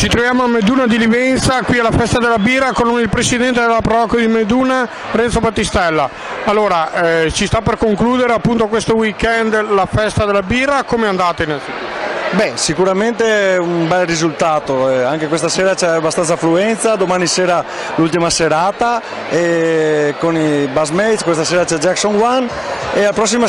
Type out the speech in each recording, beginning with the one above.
Ci troviamo a Meduna di Livenza, qui alla festa della birra con il presidente della Proco di Meduna, Renzo Battistella. Allora, eh, ci sta per concludere appunto questo weekend la festa della birra, come andate innanzitutto? Beh, sicuramente un bel risultato, eh, anche questa sera c'è abbastanza affluenza, domani sera l'ultima serata e con i Bassmates, questa sera c'è Jackson One e la prossima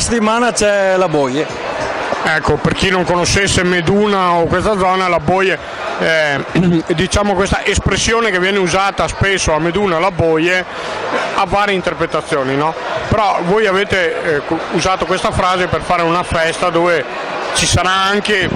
settimana c'è la Boie. Ecco, per chi non conoscesse Meduna o questa zona, la boie, eh, diciamo questa espressione che viene usata spesso a Meduna, la boie, ha varie interpretazioni, no? Però voi avete eh, usato questa frase per fare una festa dove ci sarà anche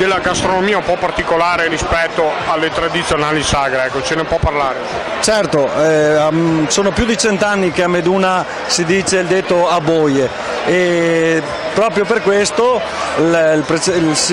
della gastronomia un po' particolare rispetto alle tradizionali sagre, ecco, ce ne può parlare? Certo, eh, sono più di cent'anni che a Meduna si dice il detto a boie e proprio per questo il,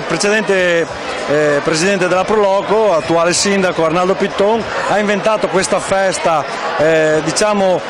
precedente eh, presidente della Proloco, attuale sindaco Arnaldo Pitton, ha inventato questa festa eh, diciamo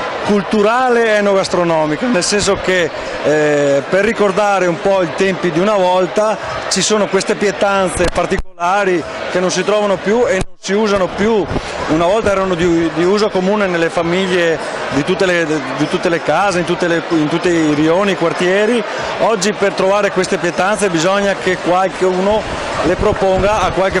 culturale e enogastronomica, nel senso che eh, per ricordare un po' i tempi di una volta ci sono queste pietanze particolari che non si trovano più e non si usano più, una volta erano di, di uso comune nelle famiglie di tutte le, di tutte le case, in, tutte le, in, tutti i rioni, i quartieri, oggi per trovare queste pietanze bisogna che qualcuno le proponga a qualche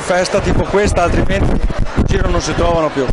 festa tipo questa, altrimenti in giro non si trovano più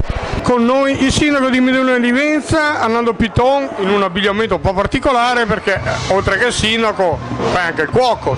con noi il sindaco di Meduna di Venza, Arnaldo Piton, in un abbigliamento un po' particolare perché eh, oltre che il sindaco fai anche il cuoco.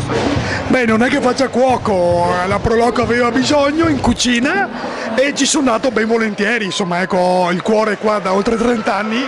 Beh, non è che faccia cuoco, la Proloco aveva bisogno in cucina e ci sono andato ben volentieri, insomma ecco il cuore qua da oltre 30 anni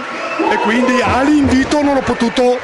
e quindi all'invito non ho potuto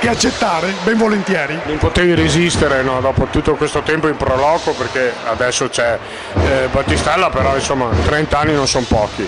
che accettare, ben volentieri. Non potevi resistere no, dopo tutto questo tempo in proloco perché adesso c'è eh, Battistella, però insomma 30 anni non sono pochi.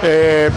Eh,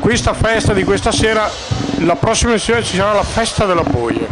questa festa di questa sera, la prossima sera ci sarà la festa della boie.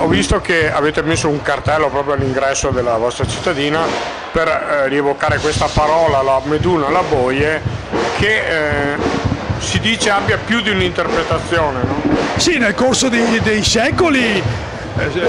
Ho visto che avete messo un cartello proprio all'ingresso della vostra cittadina per eh, rievocare questa parola, la meduna, la boie, che eh, si dice abbia più di un'interpretazione. No? Sì, nel corso dei, dei secoli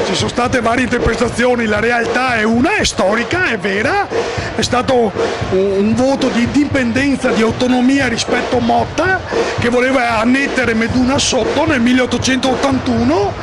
ci sono state varie interpretazioni, la realtà è una, è storica, è vera, è stato un, un voto di indipendenza, di autonomia rispetto a Motta che voleva annettere Meduna sotto nel 1881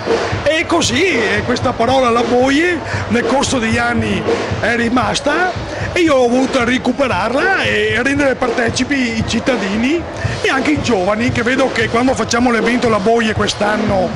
e così questa parola la boie nel corso degli anni è rimasta. E io ho voluto recuperarla e rendere partecipi i cittadini e anche i giovani che vedo che quando facciamo l'evento La Boie quest'anno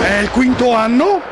è il quinto anno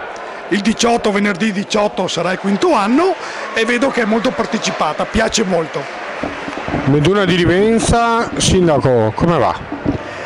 il 18, venerdì 18 sarà il quinto anno e vedo che è molto partecipata, piace molto. Meduna di Rivenza, sindaco, come va?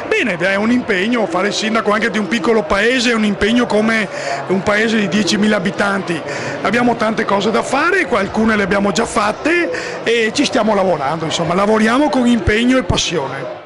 Bene, è un impegno, fare il sindaco anche di un piccolo paese è un impegno come un paese di 10.000 abitanti. Abbiamo tante cose da fare, alcune le abbiamo già fatte e ci stiamo lavorando, insomma, lavoriamo con impegno e passione.